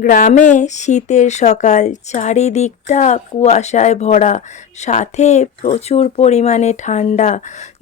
গ্রামে শীতের সকাল, চারিদিকটা কুয়াশায় ভরা, সাথে প্রচুর পরিমাণে ঠান্ডা।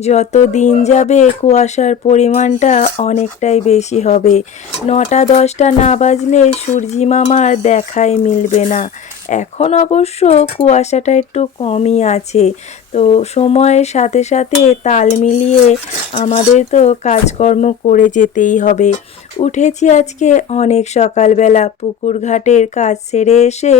যত দিন যাবে কুয়াশার পরিমাণটা অনেকটাই বেশি হবে। নটা দশটা না বাজলে সূর্যি মামার দেখাই মিলবে না। এখন অবশ্য কুয়াশাটা একটু কমই আছে। তো সময়ের সাথে সাথে তাল মিলিয়ে আমাদের তো কাজকর্ম করে যেতেই হবে। উঠেছি আজকে অনেক সকালবেলা। পুকুর ঘাটের কাজ সেরে এসে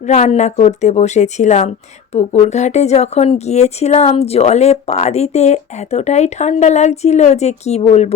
রান্না করতে বসেছিলাম। পুকুর ঘাটে যখন গিয়েছিলাম, জলে পা দিতে এতটাই ঠান্ডা লাগছিল যে কি বলব।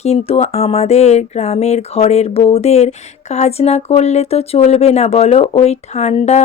কিন্তু আমাদের গ্রামের ঘরের বউদের কাজ না করলে তো চলবে না বলো, ওই ঠান্ডা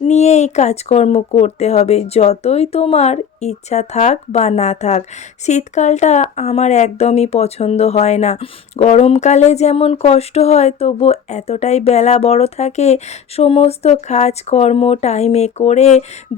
নিয়েই কাজকর্ম করতে হবে। যতই তোমার ইচ্ছা থাক বা না থাক, শীতকালটা আমার একদমই পছন্দ হয় না। গরমকালে যেমন কষ্ট হয় তবু এতটাই বেলা বড় থাকে, সমস্ত কাজকর্ম টাইমে করে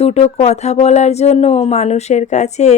দুটো কথা বলার জন্য মানুষের কাছে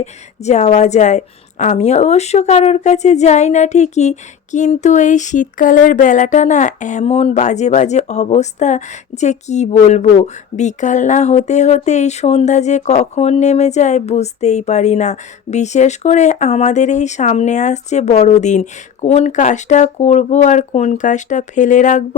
যাওয়া যায়। আমি অবশ্য কারোর কাছে যাই না ঠিকই, কিন্তু এই শীতকালের বেলাটা না এমন বাজে বাজে অবস্থা যে কি বলব? বিকাল না হতে হতেই সন্ধ্যা যে কখন নেমে যায় বুঝতেই পারি না। বিশেষ করে আমাদের এই সামনে আসছে বড়দিন। কোন কাজটা করব আর কোন কাজটা ফেলে রাখব,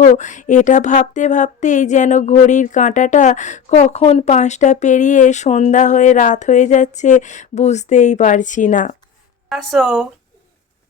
এটা ভাবতে ভাবতেই যেন ঘড়ির কাঁটাটা কখন পাঁচটা পেরিয়ে সন্ধ্যা হয়ে রাত হয়ে যাচ্ছে বুঝতেই পারছি না। আসো।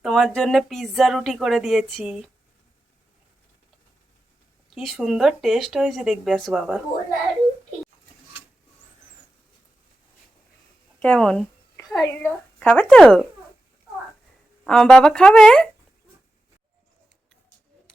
তোমার জন্য পিৎজা রুটি করে দিয়েছি। কি সুন্দর টেস্ট হয়েছে দেখবে আসো বাবা। কেমন? খাবে তো? আমার বাবা খাবে?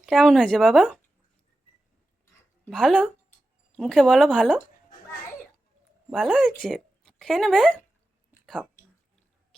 কেমন হয়েছে বাবা? ভালো? মুখে বলো ভালো। ভালো হয়েছে? খেয়ে নেবে?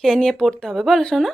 খেয়ে নিয়ে পড়তে হবে? বলো শোনা।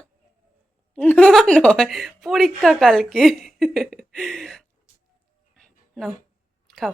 না, নয়, পরীক্ষা কালকে। নাও, খাও।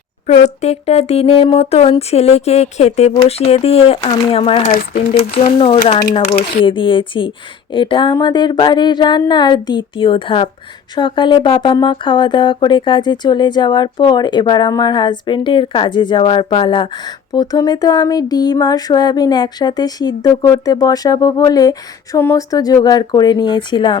প্রত্যেকটা দিনের মতন ছেলেকে খেতে বসিয়ে দিয়ে আমি আমার হাজবেন্ডের জন্য রান্না বসিয়ে দিয়েছি। এটা আমাদের বাড়ির রান্নার দ্বিতীয় ধাপ। সকালে বাবা মা খাওয়া দাওয়া করে কাজে চলে যাওয়ার পর এবার আমার হাজবেন্ডের কাজে যাওয়ার পালা। প্রথমে তো আমি ডিম আর সয়াবিন একসাথে সিদ্ধ করতে বসাবো বলে সমস্ত জোগাড় করে নিয়েছিলাম।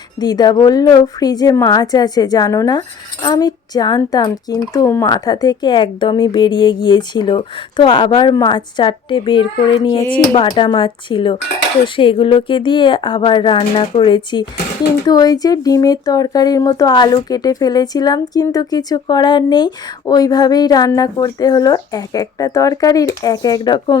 দিদা বলল ফ্রিজে মাছ আছে জানো না? আমি জানতাম কিন্তু মাথা থেকে একদমই বেরিয়ে গিয়েছিল। তো আবার মাছ চারটে বের করে নিয়েছি বাটা মাছ ছিল। তো সেগুলোকে দিয়ে আবার রান্না করেছি। কিন্তু ওই যে ডিমের তরকারির মতো আলু কেটে ফেলেছিলাম, কিন্তু কিছু করার নেই। ওইভাবেই রান্না করতে হলো। এক একটা তরকারির এক এক রকম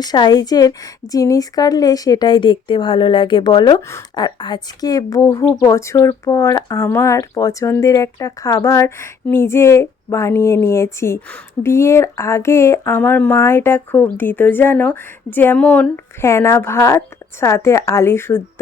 সাইজের জিনিস কাটলে সেটাই দেখতে ভালো লাগে, বলো? আর আজকে বহু বছর পর আমার পছন্দের একটা খাবার নিজে বানিয়ে নিয়েছি। বিয়ের আগে আমার মা এটা খুব দিত, জানো? যেমন ফেনা ভাত সাথে আলি শুদ্ধ।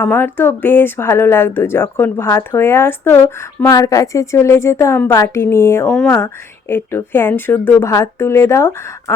আমার তো বেশ ভালো লাগতো। যখন ভাত হয়ে আসতো, মার কাছে চলে যেতাম বাটি নিয়ে। ও মা একটু ফ্যান শুদ্ধ ভাত তুলে দাও,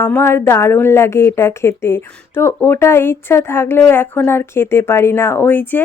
আমার দারুণ লাগে এটা খেতে। তো ওটা ইচ্ছা থাকলেও এখন আর খেতে পারি না। ওই যে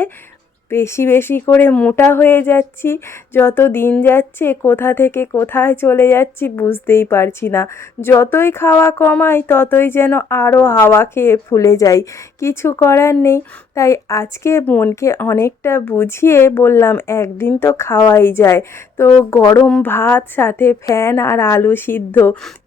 বেশি বেশি করে মোটা হয়ে যাচ্ছি। যত দিন যাচ্ছে, কোথা থেকে কোথায় চলে যাচ্ছি বুঝতেই পারছি না। যতই খাওয়া কমাই, ততই যেন আরও হাওয়া খেয়ে ফুলে যাই। কিছু করার নেই। তাই আজকে মনকে অনেকটা বুঝিয়ে বললাম, একদিন তো খাওয়াই যায়। তো গরম ভাত, সাথে ফ্যান আর আলু সিদ্ধ।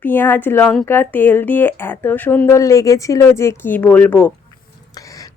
পেঁয়াজ, লঙ্কা, তেল দিয়ে এত সুন্দর লেগেছিল যে কি বলব?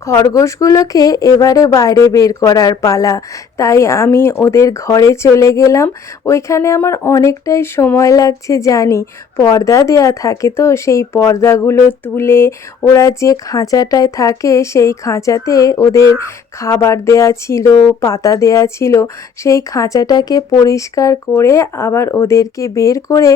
খরগোশগুলোকে এবারে বাইরে বের করার পালা। তাই আমি ওদের ঘরে চলে গেলাম। ওইখানে আমার অনেকটাই সময় লাগছে জানি। পর্দা দেয়া থাকে তো, সেই পর্দাগুলো তুলে ওরা যে খাঁচাটায় থাকে, সেই খাঁচাতে ওদের খাবার দেয়া ছিল, পাতা দেয়া ছিল, সেই খাঁচাটাকে পরিষ্কার করে আবার ওদেরকে বের করে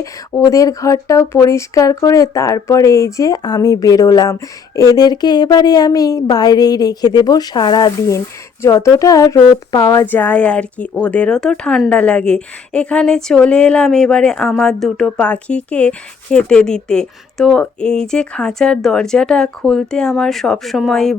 ওদের ঘরটাও পরিষ্কার করে তারপর এই যে আমি বেরোলাম। এদেরকে এবারে আমি বাইরে বাইরেই রেখে দেব সারা দিন যতটা রোদ পাওয়া যায় আর কি, ওদেরও তো ঠান্ডা লাগে। এখানে চলে এলাম এবারে আমার দুটো পাখিকে খেতে দিতে। তো এই যে খাঁচার দরজাটা খুলতে আমার সবসময়ই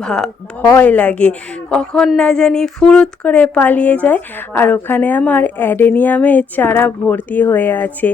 ভয় লাগে। কখন না জানি ফুরুত করে পালিয়ে যায়। আর ওখানে আমার অ্যাডেনিয়ামের চারা ভর্তি হয়ে আছে।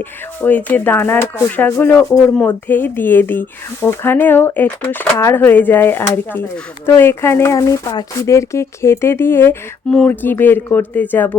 ওই যে দানার খোসাগুলো ওর মধ্যেই দিয়ে দিই। ওখানেও একটু সার হয়ে যায় আর কি। তো এখানে আমি পাখিদেরকে খেতে দিয়ে মুরগি বের করতে যাব।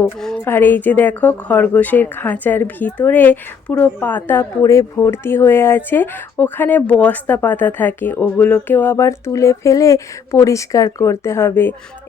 আর এই যে দেখো, খরগোশের খাঁচার ভিতরে পুরো পাতা পড়ে ভর্তি হয়ে আছে। ওখানে বস্তা পাতা থাকে, ওগুলোকেও আবার তুলে ফেলে পরিষ্কার করতে হবে।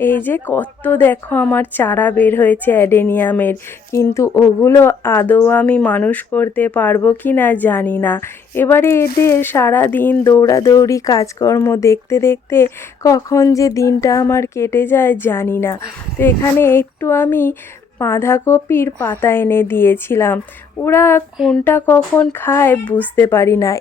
এই যে কত দেখো, আমার চারা বের হয়েছে অ্যাডেনিয়ামের। কিন্তু ওগুলো আদৌ আমি মানুষ করতে পারব কি না জানি না। এবারে এদের সারা দিন দৌড়াদৌড়ি, কাজকর্ম দেখতে দেখতে কখন যে দিনটা আমার কেটে যায় জানি না। তো এখানে একটু আমি বাঁধাকপির পাতা এনে দিয়েছিলাম। ওরা কোনটা কখন খায় বুঝতে পারি না।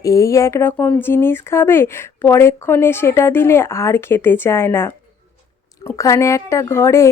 এই একরকম জিনিস খাবে, পরেক্ষণে সেটা দিলে আর খেতে চায় না। ওখানে একটা ঘরে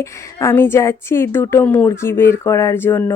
আমি যাচ্ছি দুটো মুরগি বের করার জন্য।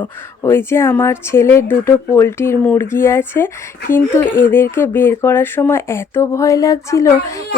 ওই যে আমার ছেলের দুটো পোলট্রির মুরগি আছে, কিন্তু এদেরকে বের করার সময় এত ভয় লাগছিল,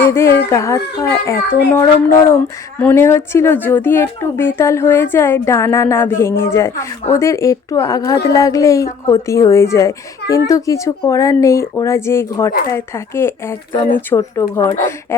এদের গা হাত পা এত নরম নরম, মনে হচ্ছিল যদি একটু বেতাল হয়ে যায়, ডানা না ভেঙে যায়। ওদের একটু আঘাত লাগলেই ক্ষতি হয়ে যায়। কিন্তু কিছু করার নেই, ওরা যেই ঘরটায় থাকে একদমই ছোট্ট ঘর,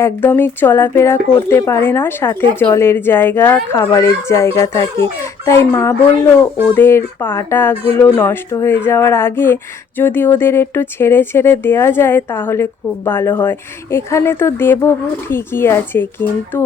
একদমই চলাফেরা করতে পারে না, সাথে জলের জায়গা, খাবারের জায়গা থাকে। তাই মা বলল, ওদের পাটাগুলো নষ্ট হয়ে যাওয়ার আগে যদি ওদের একটু ছেড়ে ছেড়ে দেওয়া যায় তাহলে খুব ভালো হয়। এখানে তো দেব ঠিকই আছে, কিন্তু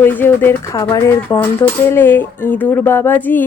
ওই যে ওদের খাবারের গন্ধ পেলে ইঁদুর বাবাজি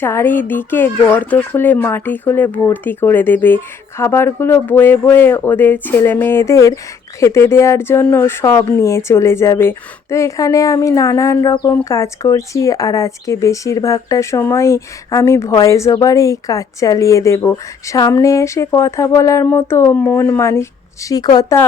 চারিদিকে গর্ত খুলে মাটি খুলে ভর্তি করে দেবে। খাবারগুলো বয়ে বয়ে ওদের ছেলে মেয়েদের খেতে দেওয়ার জন্য সব নিয়ে চলে যাবে। তো এখানে আমি নানান রকম কাজ করছি আর আজকে বেশিরভাগটা সময়ই আমি ভয়েস ওভারেই কাজ চালিয়ে দেব। সামনে এসে কথা বলার মতো মন মানসিকতা,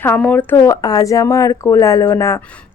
সামর্থ্য আজ আমার কোলালো না।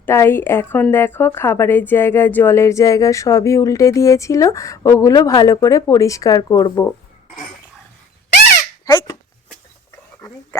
তাই এখন দেখো খাবারের জায়গা জলের জায়গা সবই উল্টে দিয়েছিল। ওগুলো ভালো করে পরিষ্কার করব।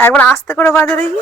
একবার আস্তে করে বাজে দেখি।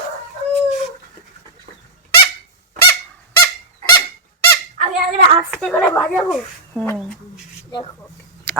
আমি আস্তে করে বাজাবো। হুম। দেখো।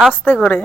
আস্তে করে।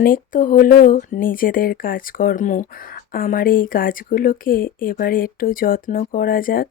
অনেক তো হলো নিজেদের কাজকর্ম। আমার এই গাছগুলোকে এবারে একটু যত্ন করা যাক।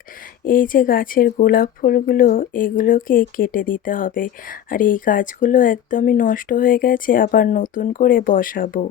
এই যে গাছের গোলাপ ফুলগুলো, এগুলোকে কেটে দিতে হবে। আর এই গাছগুলো একদমই নষ্ট হয়ে গেছে, আবার নতুন করে বসাবো।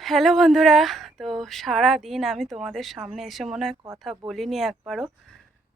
হ্যালো বন্ধুরা, তো সারা দিন আমি তোমাদের সামনে এসে মনে হয় কথা বলিনি একবারও।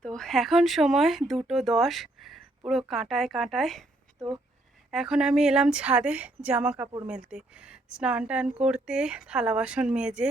তো এখন সময় দুটো দশ, পুরো কাঁটায় কাঁটায়। তো এখন আমি এলাম ছাদে জামা কাপড় মেলতে। স্নান টান করতে, থালা বাসন মেজে,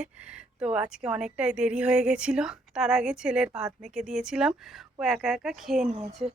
তো আজকে অনেকটাই দেরি হয়ে গেছিল। তার আগে ছেলের ভাত মেখে দিয়েছিলাম, ও একা একা খেয়ে নিয়েছে।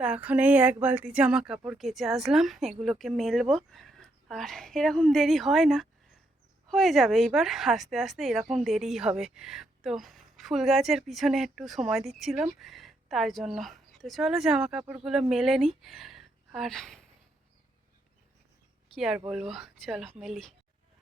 তো এখন এই এক বালতি জামা কাপড় কেচে আসলাম, এগুলোকে মেলবো। আর এরকম দেরি হয় না, হয়ে যাবে এইবার, আস্তে আস্তে এরকম দেরিই হবে। তো ফুল গাছের পিছনে একটু সময় দিচ্ছিলাম, তার জন্য। তো চলো জামা কাপড়গুলো মেলে নিই। আর কি আর বলব? চলো, মেলি।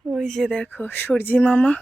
ওই যে দেখো, সূর্যি মামা।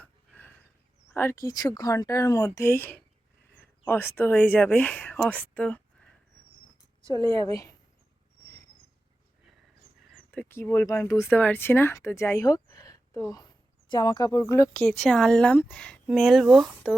আর কিছু ঘণ্টার মধ্যেই অস্ত হয়ে যাবে, অস্ত চলে যাবে। তো কি বলব আমি বুঝতে পারছি না। তো যাই হোক, তো জামা কাপড়গুলো কেচে আনলাম, মেলবো। তো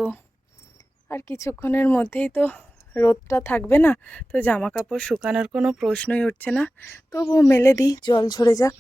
আর কিছুক্ষণের মধ্যেই তো রোদটা থাকবে না, তো জামা কাপড় শুকানোর কোনো প্রশ্নই উঠছে না। তবুও মেলে দিই, জল ঝরে যাক।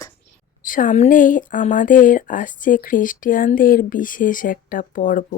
সামনেই আমাদের আসছে খ্রিস্টিয়ানদের বিশেষ একটা পর্ব।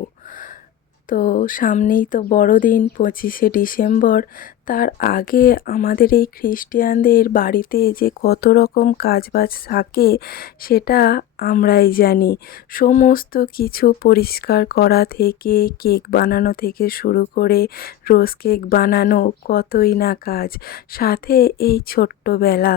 তো সামনেই তো বড়দিন, পঁচিশে ডিসেম্বর। তার আগে আমাদের এই খ্রিস্টিয়ানদের বাড়িতে যে কত রকম কাজবাজ থাকে, সেটা আমরাই জানি। সমস্ত কিছু পরিষ্কার করা থেকে, কেক বানানো থেকে শুরু করে, রোজ কেক বানানো কতই না কাজ। সাথে এই ছোট্টবেলা,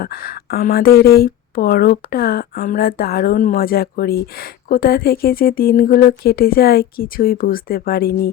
আমাদের এই পরবটা আমরা দারুণ মজা করি। কোথা থেকে যে দিনগুলো কেটে যায় কিছুই বুঝতে পারিনি।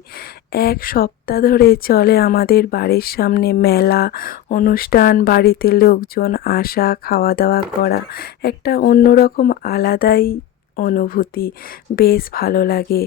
এক সপ্তাহ ধরে চলে আমাদের বাড়ির সামনে মেলা, অনুষ্ঠান, বাড়িতে লোকজন, আসা খাওয়া দাওয়া করা। একটা অন্যরকম আলাদাই অনুভূতি। বেশ ভালো লাগে।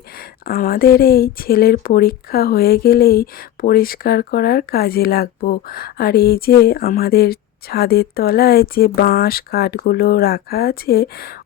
আমাদের এই ছেলের পরীক্ষা হয়ে গেলেই পরিষ্কার করার কাজে লাগবো। আর এই যে আমাদের ছাদের তলায় যে বাঁশ কাঠগুলো রাখা আছে,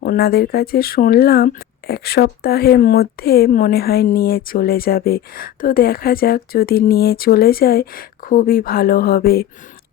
ওনাদের কাছে শুনলাম এক সপ্তাহের মধ্যে মনে হয় নিয়ে চলে যাবে। তো দেখা যাক যদি নিয়ে চলে যায়, খুবই ভালো হবে।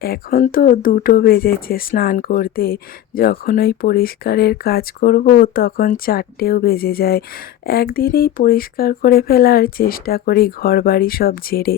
এখন তো দুটো বেজেছে স্নান করতে। যখন ওই পরিষ্কারের কাজ করব, তখন চারটেও বেজে যায়। একদিনেই পরিষ্কার করে ফেলার চেষ্টা করি ঘর বাড়ি সব ঝেড়ে।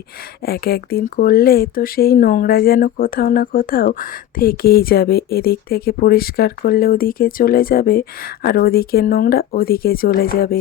এক একদিন করলে তো সেই নোংরা যেন কোথাও না কোথাও থেকেই যাবে। এদিক থেকে পরিষ্কার করলে ওদিকে চলে যাবে, আর ওদিকের নোংরা ওদিকে চলে যাবে।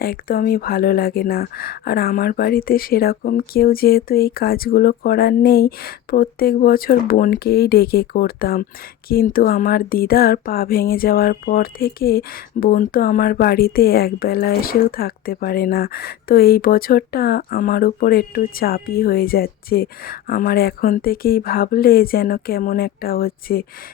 একদমই ভালো লাগে না। আর আমার বাড়িতে সেরকম কেউ যেহেতু এই কাজগুলো করার নেই, প্রত্যেক বছর বোনকেই ডেকে করতাম। কিন্তু আমার দিদার পা ভেঙে যাওয়ার পর থেকে বোন তো আমার বাড়িতে একবেলা এসেও থাকতে পারে না। তো এই বছরটা আমার উপর একটু চাপই হয়ে যাচ্ছে। আমার এখন থেকেই ভাবলে যেন কেমন একটা হচ্ছে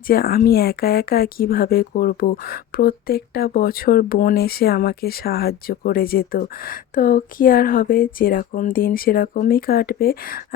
যে আমি একা একা কীভাবে করব? প্রত্যেকটা বছর বোন এসে আমাকে সাহায্য করে যেত। তো কী আর হবে? যেরকম দিন সেরকমই কাটবে।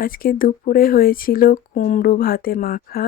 আজকে দুপুরে হয়েছিল কুমড়ো ভাতে মাখা,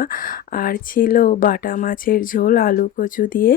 আর ছিল বাটা মাছের ঝোল, আলু কচু দিয়ে,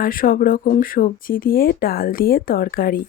আর সব রকম সবজি দিয়ে, ডাল দিয়ে তরকারি।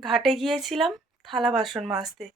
ঘাটে গিয়েছিলাম থালা বাসন মাজতে।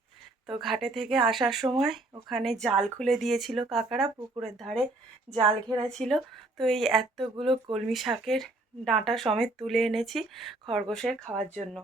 তো ঘাটে থেকে আসার সময় ওখানে জাল খুলে দিয়েছিল কাকারা, পুকুরের ধারে জাল ঘেরা ছিল। তো এই এতগুলো কলমি শাকের ডাঁটা সমেত তুলে এনেছি খরগোশের খাওয়ার জন্য।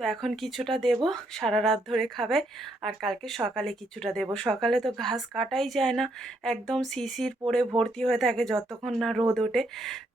তো এখন কিছুটা দেব, সারা রাত ধরে খাবে আর কালকে সকালে কিছুটা দেব। সকালে তো ঘাস কাটাই যায় না, একদম শিশির পড়ে ভর্তি হয়ে থাকে যতক্ষণ না রোদ ওঠে।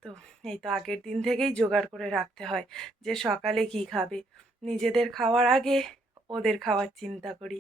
তো এই তো আগের দিন থেকেই জোগাড় করে রাখতে হয় যে সকালে কি খাবে। নিজেদের খাওয়ার আগে ওদের খাওয়ার চিন্তা করি।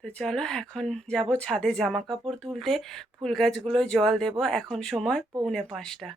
তো চলো এখন যাব ছাদে জামা কাপড় তুলতে, ফুল গাছগুলোয় জল দেব। এখন সময় পৌনে পাঁচটা।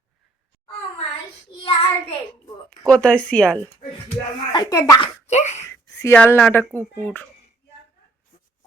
কোথায় শিয়াল? শিয়াল না কুকুর।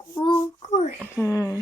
কুকুর। হুম।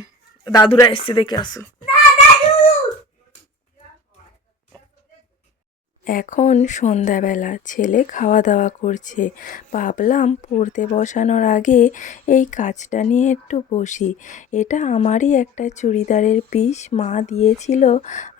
দাদুরা এসছে দেখে আসো। এখন সন্ধ্যাবেলা ছেলে খাওয়া দাওয়া করছে। ভাবলাম পড়তে বসানোর আগে এই কাজটা নিয়ে একটু বসি। এটা আমারই একটা চুড়িদারের পিস মা দিয়েছিল।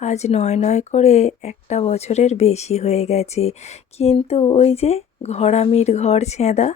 আজ নয় নয় করে একটা বছরের বেশি হয়ে গেছে। কিন্তু ওই যে ঘরামির ঘর ছেঁদা।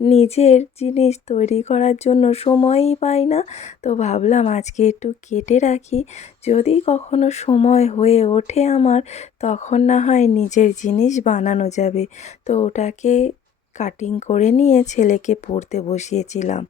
নিজের জিনিস তৈরি করার জন্য সময়ই পাই না। তো ভাবলাম আজকে একটু কেটে রাখি। যদি কখনো সময় হয়ে ওঠে আমার, তখন না হয় নিজের জিনিস বানানো যাবে। তো ওটাকে কাটিং করে নিয়ে ছেলেকে পড়তে বসিয়েছিলাম।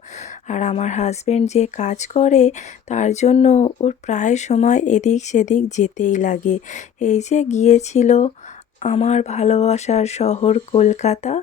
আর আমার হাজব্যান্ড যে কাজ করে, তার জন্য ওর প্রায় সময় এদিক সেদিক যেতেই লাগে। এই যে গিয়েছিল আমার ভালোবাসার শহর কলকাতা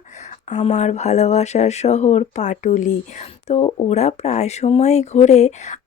আমার ভালোবাসার শহর পাটুলি। তো ওরা প্রায় সময় ঘোরে।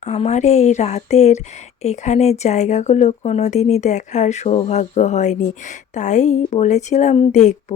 আমার এই রাতের এখানে জায়গাগুলো কোনো দিনই দেখার সৌভাগ্য হয়নি। তাই বলেছিলাম, দেখব।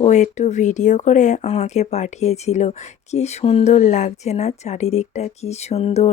ও একটু ভিডিও করে আমাকে পাঠিয়েছিল। কি সুন্দর লাগছে না? চারিদিকটা কি সুন্দর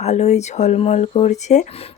আলোয় ঝলমল করছে।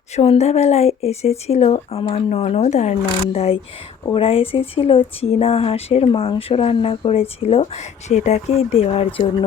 সন্ধ্যাবেলায় এসেছিল আমার ননদ আর নন্দাই। ওরা এসেছিল চীনা হাঁসের মাংস রান্না করেছিল, সেটাকেই দেওয়ার জন্য।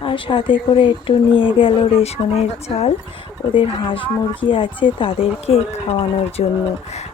আর সাথে করে একটু নিয়ে গেল রেশনের চাল। ওদের হাঁস মুরগি আছে তাদেরকে খাওয়ানোর জন্য।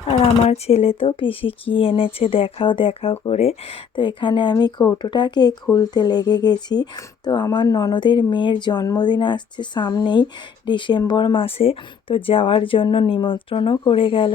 আর আমার ছেলে তো পিসি কী এনেছে দেখাও দেখাও করে। তো এখানে আমি কৌটোটাকে খুলতে লেগে গেছি। তো আমার ননদের মেয়ের জন্মদিন আসছে সামনেই ডিসেম্বর মাসে। তো যাওয়ার জন্য নিমন্ত্রণও করে গেল।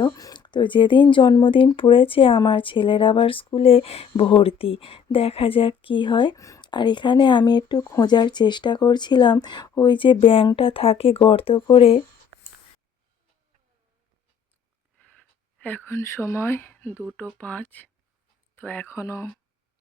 তো যেদিন জন্মদিন পড়েছে আমার ছেলের আবার স্কুলে ভর্তি। দেখা যাক কি হয়। আর এখানে আমি একটু খোঁজার চেষ্টা করছিলাম, ওই যে ব্যাংকটা থাকে গর্ত করে। এখন সময় দুটো পাঁচ, তো এখনও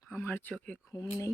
আমার চোখে ঘুম নেই।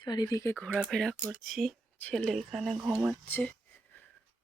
চারিদিকে ঘোরাফেরা করছি, ছেলে এখানে ঘুমাচ্ছে।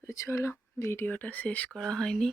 তো চলো, ভিডিওটা শেষ করা হয়নি।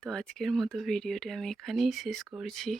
তো আজকের মতো ভিডিওটি আমি এখানেই শেষ করছি।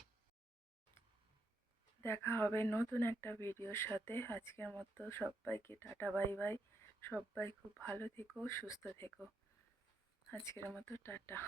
দেখা হবে নতুন একটা ভিডিওর সাথে। আজকের মতো সবাইকে টাটা, বাই বাই। সবাই খুব ভালো থেকো, সুস্থ থেকো। আজকের মতো টাটা।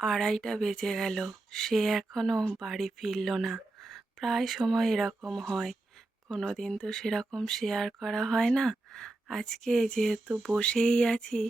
আড়াইটা বেজে গেল, সে এখনও বাড়ি ফিরল না। প্রায় সময় এরকম হয় কোনো দিন তো সেরকম শেয়ার করা হয় না। আজকে যেহেতু বসেই আছি,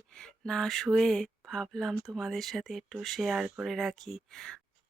না শুয়ে ভাবলাম তোমাদের সাথে একটু শেয়ার করে রাখি।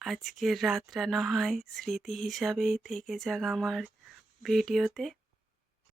আজকের রাতটা না হয় স্মৃতি হিসাবেই থেকে যাক আমার ভিডিওতে।